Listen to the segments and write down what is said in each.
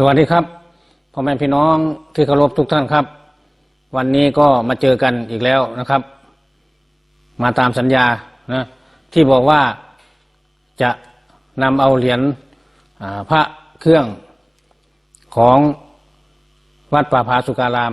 สวัสดีครับพ่อแม่พี่น้องที่เคารพทุกท่านครับ วันนี้ก็มาเจอกันอีกแล้วนะครับ มาตามสัญญานะที่บอกว่าจะนำเอาเหรียญพระเครื่องของวัดป่าผาสุการาม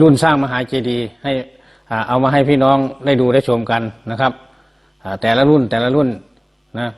รุ่นสร้างมหาเจดีย์ให้เอามาให้พี่น้องได้ดูได้ชมกันนะครับแต่ละรุ่นแต่ละรุ่นนะ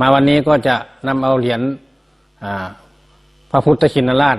มาวันนี้ก็จะนำเอาเหรียญ พระพุทธชินราช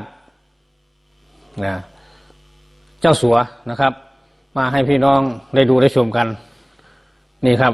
นะเจ้าสัวนะครับ มาให้พี่น้องได้ดูได้ชมกัน นี่ครับ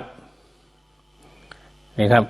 นี่ครับ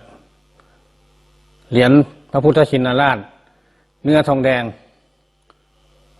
เหรียญพระพุทธชินราช เนื้อทองแดง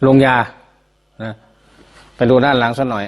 ลงยานะไปดูด้านหลังสักหน่อย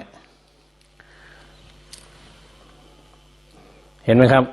เห็นไหมครับ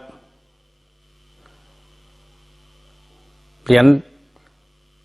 เหรียญ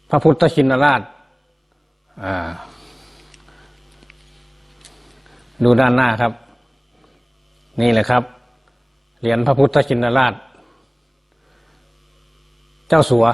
พระพุทธชินราชดูด้านหน้าครับ นี่แหละครับ เหรียญพระพุทธชินราช เจ้าสัว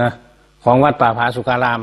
นะของวัดป่าผาสุการาม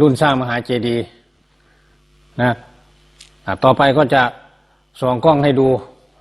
รุ่นสร้างมหาเจดีย์นะอะต่อไปก็จะส่องกล้องให้ดู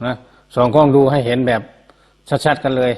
นะส่องกล้องดูให้เห็นแบบชัดๆกันเลย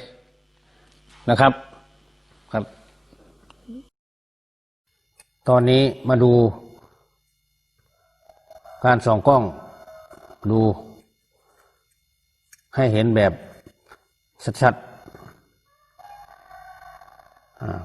นะครับ ครับ ตอนนี้มาดู การส่องกล้องดู ให้เห็นแบบชัดๆ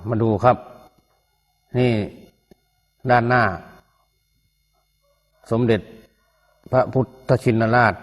มาดูครับ นี่ด้านหน้า สมเด็จพระพุทธชินราช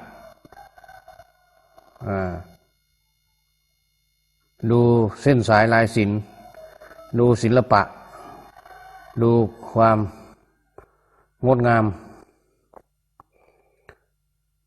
ดูเส้นสายลายศิลป์ ดูศิลปะ ดูความงดงาม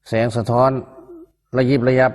แสงสะท้อนระยิบระยับ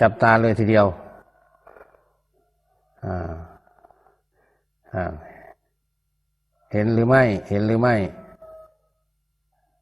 จับตาเลยทีเดียวเห็นหรือไม่เห็นหรือไม่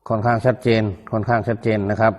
ค่อนข้างชัดเจนค่อนข้างชัดเจนนะครับ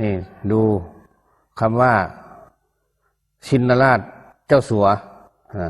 นี่ดูคำว่า ชินราชเจ้าสัว อ่า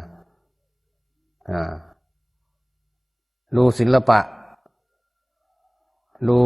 อ่าดูศิลปะ ดู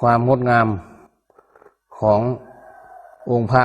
ความงดงามขององค์พระ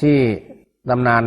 ที่ตำนาน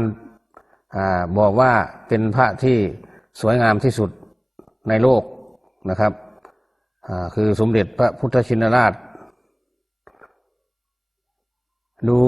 อาบอกว่าเป็นพระที่สวยงามที่สุดในโลกนะครับอ่าคือสมเด็จพระพุทธชินราช ดู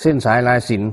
เส้นสายลายศิลป์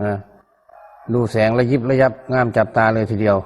นดูแสงระยิบระยับงามจับตาเลยทีเดียว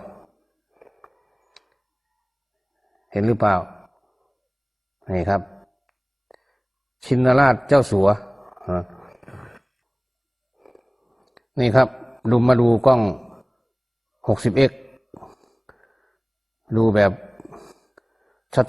เห็นหรือเปล่า นี่ครับ ชินราชเจ้าสัวนี่ครับ ดูมาดูกล้อง 60x ดูแบบ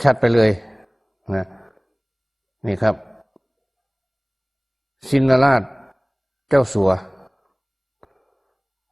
ชัดๆไปเลยนะนี่ครับ ชินราชเจ้าสัว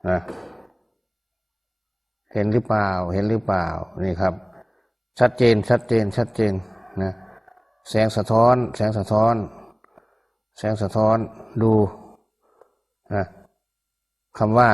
นะเห็นหรือเปล่า เห็นหรือเปล่า นี่ครับ ชัดเจน ชัดเจน ชัดเจนนะแสงสะท้อน แสงสะท้อน แสงสะท้อนดูนะคำว่า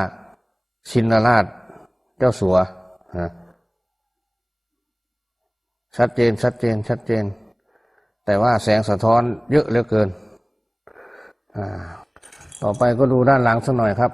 ชินราชเจ้าสัวนะชัดเจน ชัดเจน ชัดเจน แต่ว่าแสงสะท้อนเยอะเหลือเกิน ต่อไปก็ดูด้านหลังสักหน่อยครับ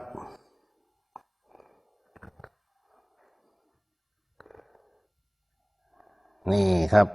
นี่ครับ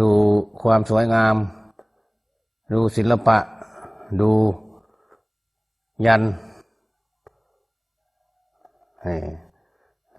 ดูความสวยงาม ดูศิลปะ ดูยัน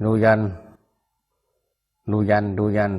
ดูยัน ดูยัน ดูยัน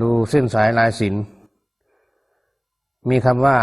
ดูเส้นสายลายศิลป์มีคำว่า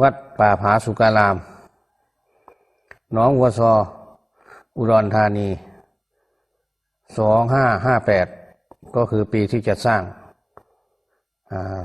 วัดป่าผาสุการาม น้องวัวซอ อุดรธานี สองห้าห้าแปด ก็คือปีที่จะสร้าง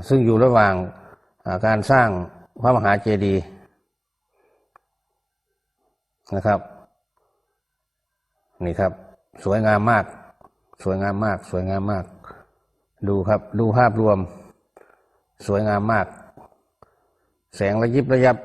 ซึ่งอยู่ระหว่างการสร้างพระมหาเจดีย์นะครับ นี่ครับ สวยงามมาก สวยงามมาก สวยงามมาก ดูครับ ดูภาพรวม สวยงามมาก แสงระยิบระยับ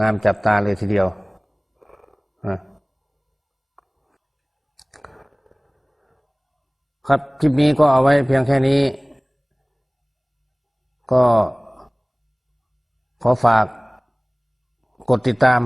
งามจับตาเลยทีเดียวนะครับคลิปนี้ก็เอาไว้เพียงแค่นี้ ก็ขอฝากกดติดตาม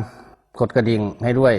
กดกระดิ่งให้ด้วย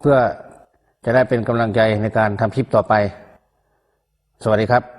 เพื่อจะได้เป็นกำลังใจในการทำคลิปต่อไป สวัสดีครับ